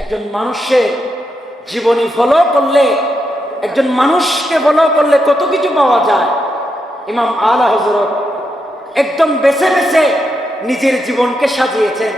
একজন মানুষের জীবনী ফলো করলে, একজন মানুষকে ফলো করলে কত কিছু পাওয়া যায়? ইমাম আলা হজরত একদম বেছে বেছে নিজের জীবনকে সাজিয়েছেন।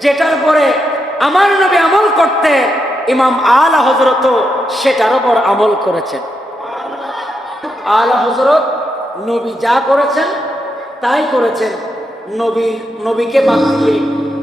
যেটার পরে আমার নবী আমল করতে ইমাম আলা হজরত সেটার ওপর আমল করেছেন। আলা হজরত নবী যা করেছেন, তাই করেছেন। নবী, নবীকে বাদ দিয়ে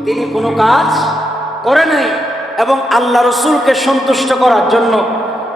তিনি কোনো কাজ করে নাই। এবং আল্লাহ রসুলকে সন্তুষ্ট করার জন্য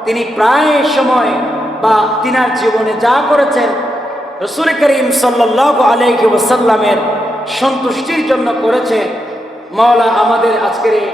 তিনি প্রায় সময় বা তিনার জীবনে যা করেছেন, রসুল করিম সাল্লাহ আলাইহি ওসাল্লামের সন্তুষ্টির জন্য করেছে। মাওলা আমাদের আজকের এই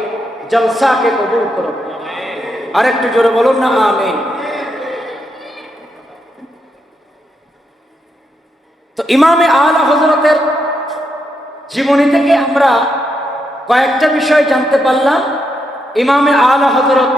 জলসাকে কবুল করো আরেকটু জোরে বলুন না আমি তো ইমামে আলা হজরতের জীবনী থেকে আমরা কয়েকটা বিষয় জানতে পারলাম। ইমামে আলা হজরত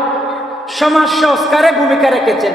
সমাজ সংস্কারে ভূমিকা রেখেছেন।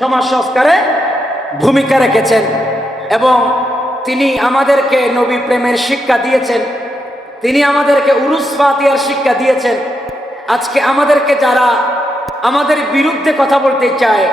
সমাজ সংস্কারে ভূমিকা রেখেছেন এবং তিনি আমাদেরকে নবী প্রেমের শিক্ষা দিয়েছেন। তিনি আমাদেরকে উরুস ফাতিয়ার শিক্ষা দিয়েছেন। আজকে আমাদেরকে যারা আমাদের বিরুদ্ধে কথা বলতে চায়,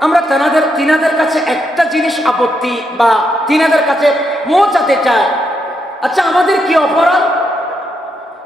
আমরা তেনাদের, তিনাদের কাছে একটা জিনিস আপত্তি বা তিনাদের কাছে পৌঁছাতে চাই আচ্ছা আমাদের কি অপরাধ?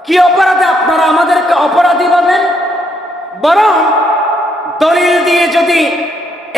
কি অপরাধে আপনারা আমাদেরকে অপরাধী পাবেন বরং দলিল দিয়ে যদি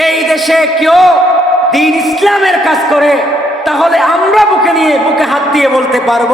এই দেশে কেউ দিন ইসলামের কাজ করে, তাহলে আমরা বুকে নিয়ে বুকে হাত দিয়ে বলতে পারব,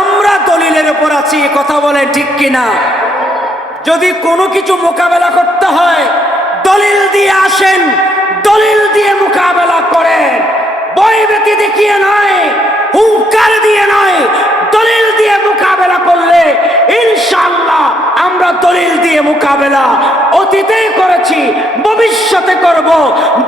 আমরা দলিলের উপর আছি কথা বলেন ঠিক কিনা? যদি কোনো কিছু মোকাবেলা করতে হয়, দলিল দিয়ে আসেন, দলিল দিয়ে মোকাবেলা করেন। বই ব্যক্তি দেখিয়ে নয়, হুঙ্কার দিয়ে নয় দলিল দিয়ে মোকাবেলা করলে ইনশাআল্লাহ আমরা দলিল দিয়ে মোকাবেলা অতীতেই করেছি, ভবিষ্যতে করব।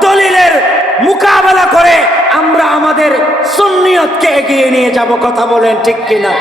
দলিলের মোকাবেলা করে আমরা আমাদের সুন্নিয়তকে এগিয়ে নিয়ে যাব, কথা বলেন ঠিক কিনা?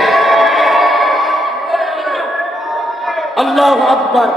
আল্লাহ আকবর।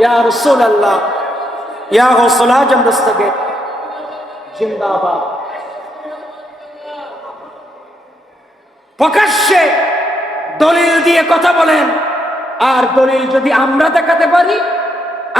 ইয়া রসুল আল্লাহ ইয়া আজম জিন্দাবাদ। প্রকাশ্যে দলিল দিয়ে কথা বলেন। আর দলিল যদি আমরা দেখাতে পারি,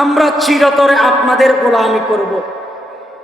আমরা চিরতরে আপনাদের গোলামি করব।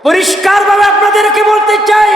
পরিষ্কারভাবে আপনাদেরকে বলতে চাই,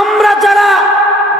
আমরা যারা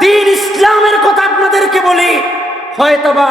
দিন ইসলামের কথা আপনাদেরকে বলি, হয়তোবা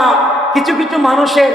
কিছু কিছু মানুষের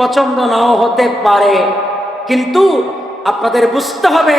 পছন্দ নাও হতে পারে, কিন্তু আপনাদের বুঝতে হবে,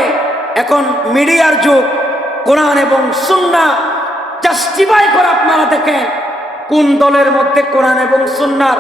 এখন মিডিয়ার যুগ, কোরআন এবং সুন্না জাস্টিফাই করে আপনারা দেখেন কোন দলের মধ্যে কোরআন এবং সুন্নার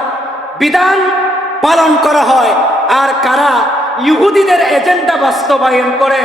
বিধান পালন করা হয় আর কারা ইহুদিদের এজেন্ডা বাস্তবায়ন করে,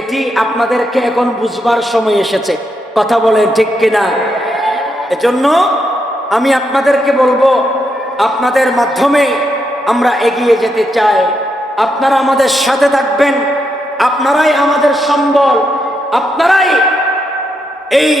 এটি আপনাদেরকে এখন বুঝবার সময় এসেছে। কথা বলে ঠিক কিনা? এজন্য আমি আপনাদেরকে বলব, আপনাদের মাধ্যমে আমরা এগিয়ে যেতে চাই। আপনারা আমাদের সাথে থাকবেন, আপনারাই আমাদের সম্বল, আপনারাই এই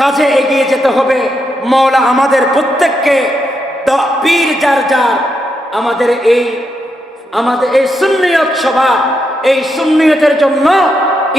কাজে এগিয়ে যেতে হবে। মৌলা আমাদের প্রত্যেককে পীর যার যার আমাদের এই আমাদের এই সুন্নিয়ত সভা, এই সুন্নিয়তের জন্য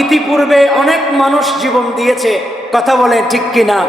ইতিপূর্বে অনেক মানুষ জীবন দিয়েছে। কথা বলে ঠিক কিনা?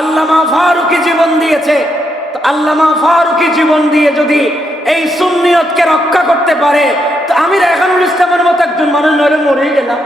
আল্লামা ফারুকি জীবন দিয়েছে। আল্লামা ফারুকি জীবন দিয়ে যদি এই সুন্নিয়তকে রক্ষা করতে পারে, তো আমি রেখানুল ইসলামের মতো একজন মানুষ নইলে মরেই গেলাম।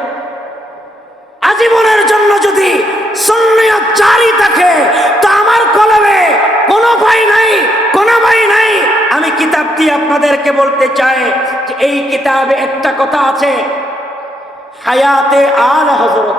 আজীবনের জন্য যদি তো আমার কলমে নাই নাই। আমি কিতাব দিয়ে আপনাদেরকে বলতে চাই এই কিতাবে একটা কথা আছে, হায়াতে আল হজরত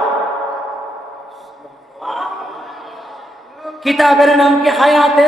কিতাবের নাম কি হায়াতে?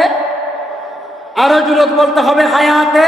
আরও জুরত বলতে হবে, হায়াতে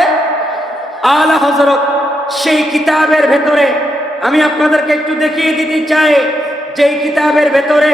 আল হজরত সেই কিতাবের ভেতরে, আমি আপনাদেরকে একটু দেখিয়ে দিতে চাই, যেই কিতাবের ভেতরে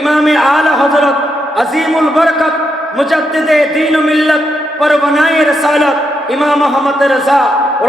ইমামে আল হজরত আজিমুল বরকত, মুজাদ্দিদে দিন মিল্লত পরবনায় রসালত, ইমাম মোহাম্মদ রাজা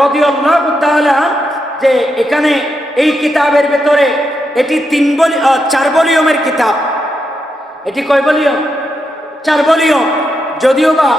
রদিয়াল্লাহু তাআলা যে এখানে এই কিতাবের ভেতরে এটি তিন বলি চার বলিয়মের কিতাব। এটি কয় বলিয়ম চার বলিয়ম যদিও বা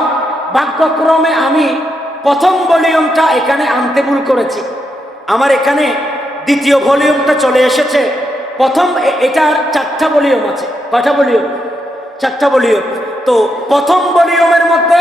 বাক্যক্রমে আমি প্রথম ভলিউমটা এখানে আনতে ভুল করেছি। আমার এখানে দ্বিতীয় ভলিউমটা চলে এসেছে। প্রথম এটার চারটা বলিয়ম আছে। কয়টা বলিয়ম চারটা বলিয়ম তো প্রথম বলিয়মের মধ্যে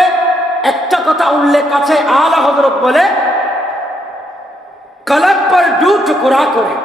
একটা কথা উল্লেখ আছে, আল হজরত বলে কলক পর ডু টুকরা করে।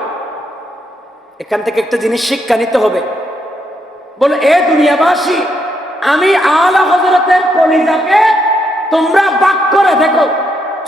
এখান থেকে একটা জিনিস শিক্ষা নিতে হবে। বলে, এ দুনিয়াবাসী, আমি আলা হজরতের কলিজাকে তোমরা বাক করে দেখো।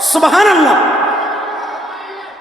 সুবাহ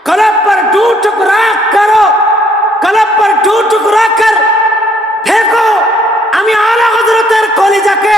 কলক পর ডু টুকরা করো। कलब पर दो टुकड़ा कर देखो আমি আলা হজরতের কলিজাকে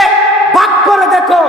বাক করে দেখো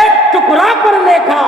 এক টুকরা पर लेखा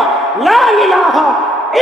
ला इलाहा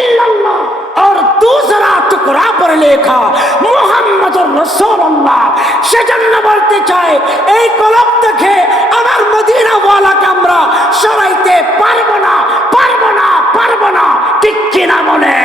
इल्लल्लाह और दूसरा टुकड़ा पर लेखा মোহাম্মদ রসুল্লাহ সেজন্য বলতে চাই এই কলব দেখে আমার মদিনা ওয়ালাকে আমরা সরাইতে পারবো না পারবো না পারবো না ঠিক কিনা মনে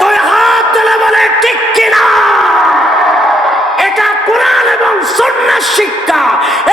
তুই হাত তুলে বলে ঠিক কিনা এটা এবং শিক্ষা।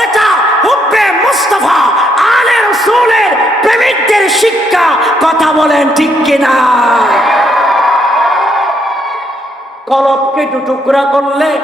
এটা হুব্বে মুস্তফা প্রেমিকদের শিক্ষা। কথা বলেন ঠিক কিনা? কলবকে দু টুকরা করলে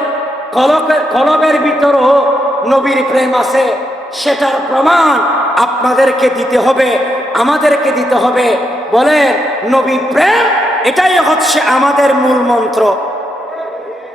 কলবের কলবের ভিতরও নবীর প্রেম আছে। সেটার প্রমাণ আপনাদেরকে দিতে হবে, আমাদেরকে দিতে হবে। বলে নবী প্রেম, এটাই হচ্ছে আমাদের মূল মন্ত্র।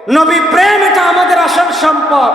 নবী প্রেম, এটা আমাদের আসল সম্পদ।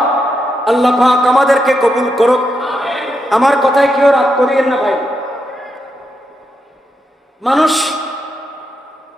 আল্লাহ পাক আমাদেরকে কবুল করুক। আমার কথায় কেউ রাগ করিয়েন না ভাই। মানুষ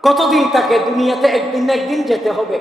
কতদিন তাকে দুনিয়াতে একদিন না একদিন যেতে হবে,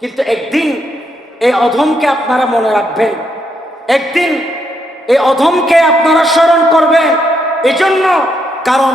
কিন্তু একদিন এই অধমকে আপনারা মনে রাখবেন। একদিন এই অধমকে আপনারা স্মরণ করবেন। এজন্য কারণ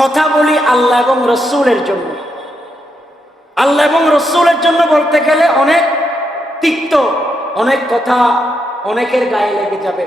কথা বলি আল্লাহ এবং রসুলের জন্য। আল্লাহ এবং রসুলের জন্য বলতে গেলে অনেক তিক্ত অনেক কথা অনেকের গায়ে লেগে যাবে।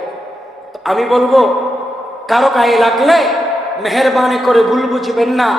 তো আমি বলব কারও গায়ে লাগলে মেহরবানি করে ভুল বুঝবেন না।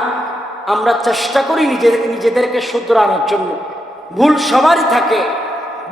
আমরা চেষ্টা করি নিজেদের নিজেদেরকে শুধরানোর জন্য। ভুল সবারই থাকে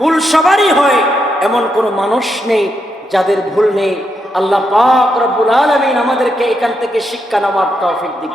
ভুল সবারই হয়। এমন কোনো মানুষ নেই যাদের ভুল নেই। আল্লাহ পাক রব্বুল আলামিন আমাদেরকে এখান থেকে শিক্ষা নেওয়ার তৌফিক দিন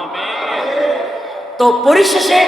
তো পরিশেষে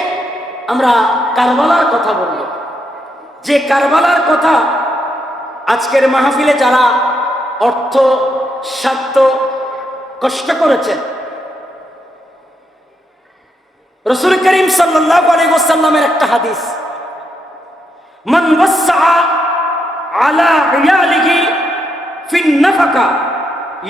আমরা কারবালার কথা বলব। যে কারবালার কথা আজকের মাহফিলে যারা অর্থ, স্বার্থ কষ্ট করেছেন, রসুল করিম আলাইসাল্লামের একটা হাদিস, মান আলা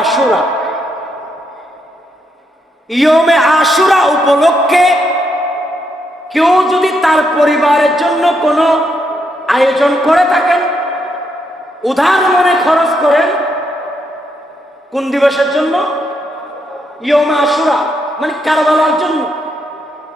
আশুরা। আশুরা উপলক্ষে কেউ যদি তার পরিবারের জন্য কোনো আয়োজন করে থাকেন, উধার মনে খরচ করেন, কোন দিবসের জন্য? ইয়মে আশুরা মানে কারবালার জন্য।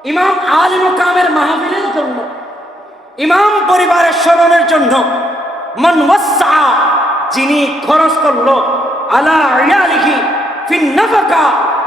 ইমাম আল মুকামের মাহফিলের জন্য। ইমাম পরিবারের স্মরণের জন্য। মন যিনি খরচ করল, আলা ইয়ালিহি ফিন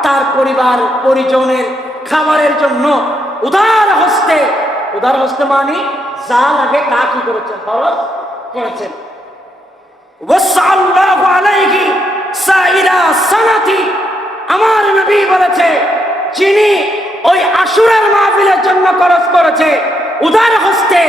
তার পরিবার পরিজনের খাবারের জন্য। উদার হস্তে। উদার হস্তে মানে যা লাগে তা কি করেছেন? খরচ করেছেন। আমার নবী ওই জন্য করেছে, উদার হস্তে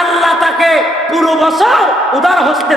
আল্লাহ তাকে উদার হস্তে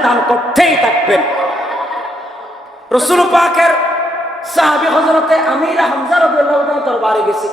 সাহাবি হজরতে আমির হামজা রদুল্লাহ দরবারে গেছি।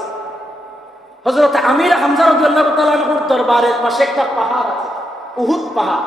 হজরতে আমির হামজা রদুল্লাহ দরবারের পাশে একটা পাহাড় আছে, উহুদ পাহাড়।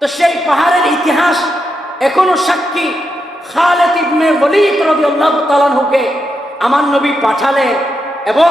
তো সেই পাহাড়ের ইতিহাস এখনও সাক্ষী। খালেদ ইবনে ওয়ালিদ রাদিয়াল্লাহু তাআলাহুকে আমার নবী পাঠালেন এবং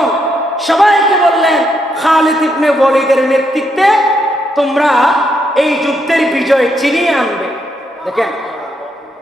সবাইকে বললেন, খালিদ ইবনে ওয়ালিদের নেতৃত্বে তোমরা এই যুদ্ধের বিজয় চিনিয়ে আনবে। দেখেন,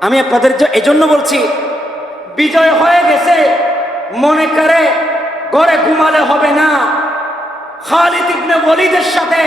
আমি আপনাদের এজন্য বলছি, বিজয় হয়ে গেছে, মনে করে ঘরে ঘুমালে হবে না। খালিদ ইবনে ওয়ালিদের সাথে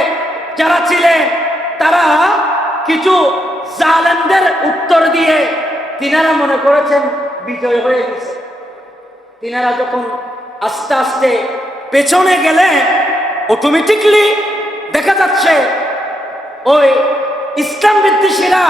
যারা ছিলেন, তারা কিছু জালেমদের উত্তর দিয়ে তিনারা মনে করেছেন বিজয় হয়ে গেছে। তিনারা যখন আস্তে আস্তে পেছনে গেলে অটোমেটিকলি দেখা যাচ্ছে ওই ইসলাম বিদ্বেষীরা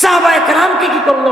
সাহবা একরামকে কি করল?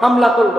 হামলা করল।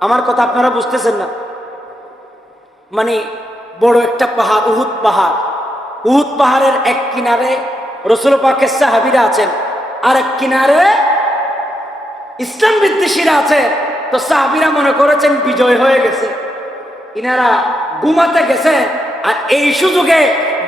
আমার কথা আপনারা বুঝতেছেন না। মানে বড় একটা পাহাড়, উহুদ পাহাড়। উহুদ পাহাড়ের এক কিনারে রসুল পাকের সাহাবিরা আছেন। আর এক কিনারে ইসলাম বিদ্বেষীরা আছে। তো সাহাবিরা মনে করেছেন বিজয় হয়ে গেছে। ইনারা ঘুমাতে গেছে আর এই সুযোগে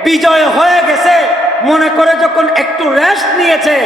বিজয় হয়ে গেছে। মনে করে যখন একটু রেস্ট নিয়েছে,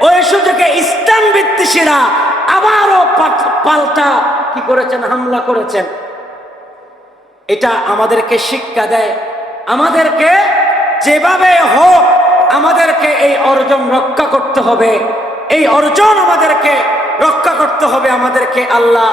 ওই সুযোগে ইসলাম বিদ্বেষীরা আবারও পাল্টা কি করেছেন? হামলা করেছেন। এটা আমাদেরকে শিক্ষা দেয়। আমাদেরকে যেভাবে হোক আমাদেরকে এই অর্জন রক্ষা করতে হবে। এই অর্জন আমাদেরকে রক্ষা করতে হবে। আমাদেরকে আল্লাহ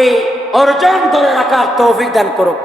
এই অর্জন ধরে রাখার তৌফিক দান করুক।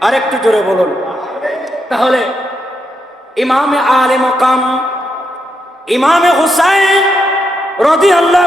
আরেকটু জোরে বলুন। তাহলে ইমামে আলে মকাম, ইমামে হুসাইন রদি আল্লাহ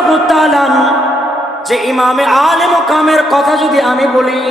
যে ইমামে আলে মকামের কথা যদি আমি বলি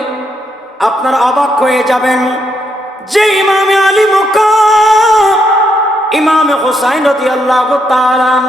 আপনার অবাক হয়ে যাবেন, যে ইমামে আলী মোকাম ইমামে হোসাইন রদি আল্লাহ তালান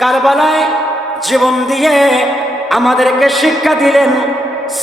কারবালায় জীবন দিয়ে আমাদেরকে শিক্ষা দিলেন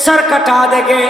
সর কটা দেগে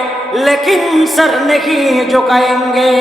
লেকিন সর নেহি ঝুকায়েঙ্গে।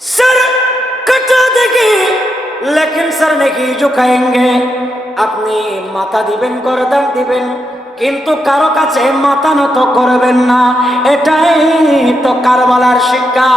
সর কটা দেগে লেকিন সর নেহি ঝুকায়েঙ্গে। আপনি মাথা দিবেন, গরদান দিবেন কিন্তু কারও কাছে মাথা নত করবেন না। এটাই তো কারবালার শিক্ষা।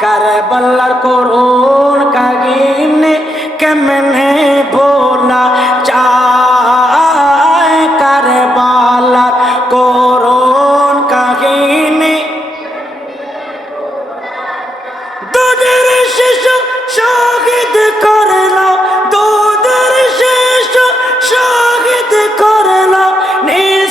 কারবালার করুন কাগিনে কেমনে বলা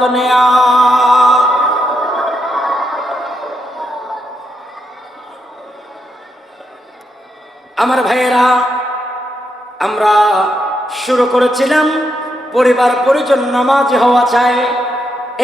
সলাত নেয়া আমার ভাইয়েরা, আমরা শুরু করেছিলাম পরিবার পরিজন নামাজ হওয়া চাই।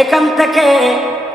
এখান থেকে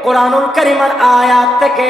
কোরআনুল করিমার আয়াত থেকে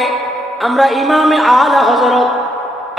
আমরা ইমামে আলা হজরত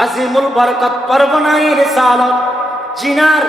আজিমুল বরকত পরবনাই রিসালত, জিনার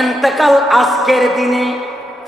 এন্তেকাল আজকের দিনে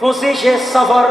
পঁচিশে সফর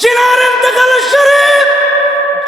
জিনার এন্তেকাল শরীফ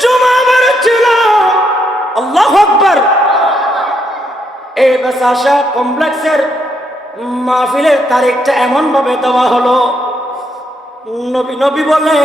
জুমাবার ছিল আল্লাহ আকবার। এই বেসাশা কমপ্লেক্সের মাহফিলের তারিখটা এমন ভাবে দেওয়া হলো, নবী নবী বলে,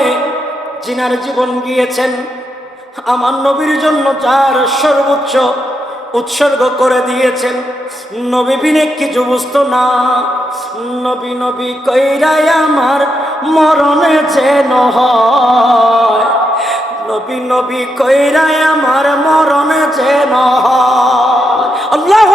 জিনার জীবন গিয়েছেন। আমার নবীর জন্য যার সর্বোচ্চ উৎসর্গ করে দিয়েছেন। নবী বিনে কিছু বুঝতো না? নবী নবী কইরাই আমার মরণে যেন নবী নবী কইরাই আমার মরণে যেন হয়। আল্লাহু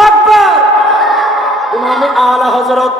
ইমামে আলা হজরত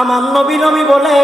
আমার নবী নবী বলে,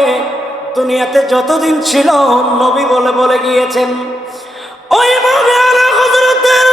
দুনিয়াতে যতদিন ছিল, নবী বলে বলে গিয়েছেন। ওই ইমামে আলা হজরতের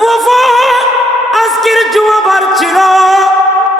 ওয়াফাত আজকের জুমাবার ছিল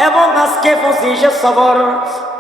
এবং আজকে পঁচিশে সবর।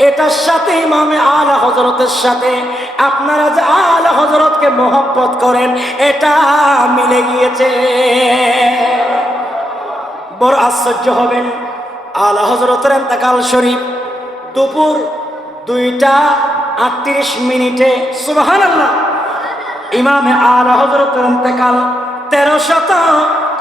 এটার সাথে ইমামে আলা হজরতের সাথে আপনারা যে আলা হজরতকে মোহব্বত করেন, এটা মিলে গিয়েছে। বড় আশ্চর্য হবেন, আলা হজরতের এন্তাকাল শরীফ দুপুর দুইটা আটত্রিশ মিনিটে। সুবাহান আল্লাহ ইমামে আলা হজরতের এন্তেকাল তেরো শত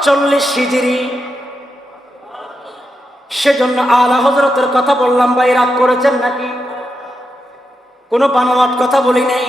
চল্লিশ হিজিরি। সেজন্য আলা হজরতের কথা বললাম, ভাই, রাগ করেছেন নাকি? কোনো বানোয়াট কথা বলি নাই।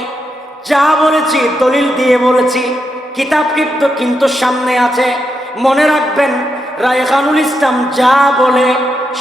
যা বলেছি, দলিল দিয়ে বলেছি, কিতাব কিন্তু কিন্তু সামনে আছে। মনে রাখবেন রায়খানুল ইসলাম যা বলে,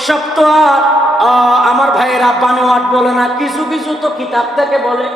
সব তো আর আমার ভাইয়েরা বানোয়াট বলে না, কিছু কিছু তো কিতাব থেকে বলে।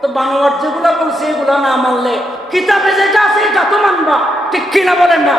তো বানোয়াট যেগুলো বলছে, এগুলো না মানলে কিতাবে যেটা আছে, এটা তো মানবা। ঠিক কিনা বলেন না?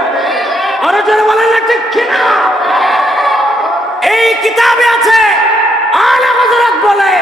আরও জোরে বলেন না, ঠিক কিনা? এই কিতাবে আছে, আলা বলে,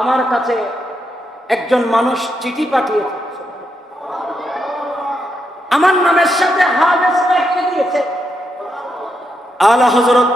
আমার কাছে একজন মানুষ চিঠি পাঠিয়েছে। আমার নামের সাথে হাফেজ লিখে দিয়েছে। আলা হযরত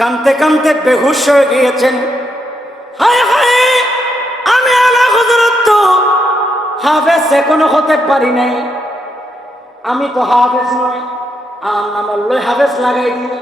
কানতে কানতে বেহুশ হয়ে গিয়েছেন। হায় হায়, আমি আলা হযরত তো হাফেজ এখনও হতে পারি নাই। আমি তো হাফেজ নয় আর নাম লই হাফেজ লাগাই দিই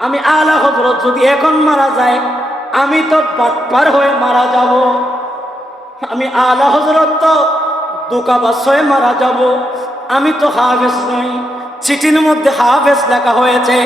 আমি আলা হজরত যদি এখন মারা যায়, আমি তো বাটপার হয়ে মারা যাব। আমি আলা হজরত তো দুকাবাস হয়ে মারা যাব। আমি তো হাফেজ নই। চিঠির মধ্যে হাফেজ লেখা হয়েছে,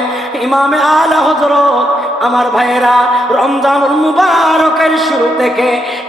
ইমামে আলা হজরত আমার ভাইয়েরা, রমজানুল মুবারকের শুরু থেকে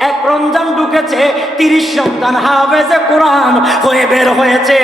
এক রমজান ঢুকেছে, তিরিশ রমজান হাফেজে কোরআন হয়ে বের হয়েছে।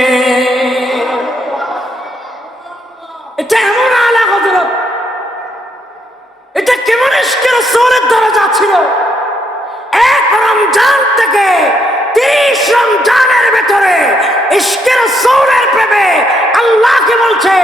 এটা এমন আলা এটা কেমন ইস্কের সোলের দরজা ছিল? এক রমজান থেকে তিরিশ রমজানের ভেতরে ইস্কের সোলের প্রেমে আল্লাহকে বলছে,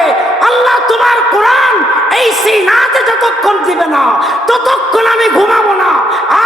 আল্লাহ, তোমার কোরআন এই সিনাতে যতক্ষণ দিবে না, ততক্ষণ আমি ঘুমাবো না।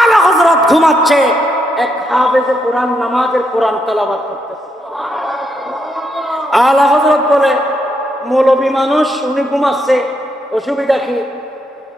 আলা হজরত ঘুমাচ্ছে। এক কোরআন, নামাজের কোরআন তেলাবাদ করতেছে। আলা হজরত বলে, মৌলবী মানুষ, উনি ঘুমাচ্ছে, অসুবিধা কি?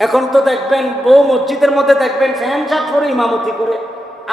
এখন তো দেখবেন বউ মসজিদের মধ্যে দেখবেন ফ্যান শার্ট পরে ইমামতি করে,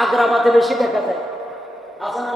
আগ্রাবাদে বেশি দেখা যায়। আছে না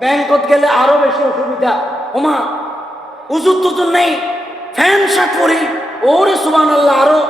ব্যাংকত গেলে আরও বেশি অসুবিধা। ওমা, উজুর তুজুর নেই, ফ্যান শার্ট পরি, ওরে সুবান আল্লাহ আরও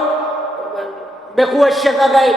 বেকুয়াশা জায়গায়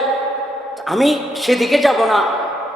আমি সেদিকে যাব না,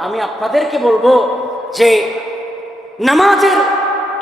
আমি আপনাদেরকে বলব যে নামাজের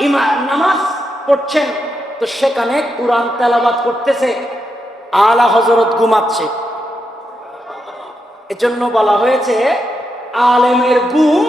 ইমা, নামাজ পড়ছেন, তো সেখানে কোরআন তেলাবাদ করতেছে। আলা হজরত ঘুমাচ্ছে। এজন্য বলা হয়েছে, আলেমের গুম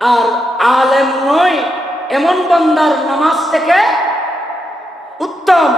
আর আলেম নয়, এমন বান্দার নামাজ থেকে উত্তম।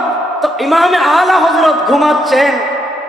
তো ইমামে আলা হজরত ঘুমাচ্ছেন,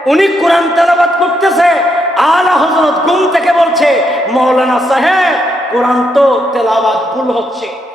উনি কোরআন তেলাবাদ করতেছে, আলা হজরত ঘুম থেকে বলছে, মৌলানা সাহেব, কোরআন তো তেলাবাদ ভুল হচ্ছে।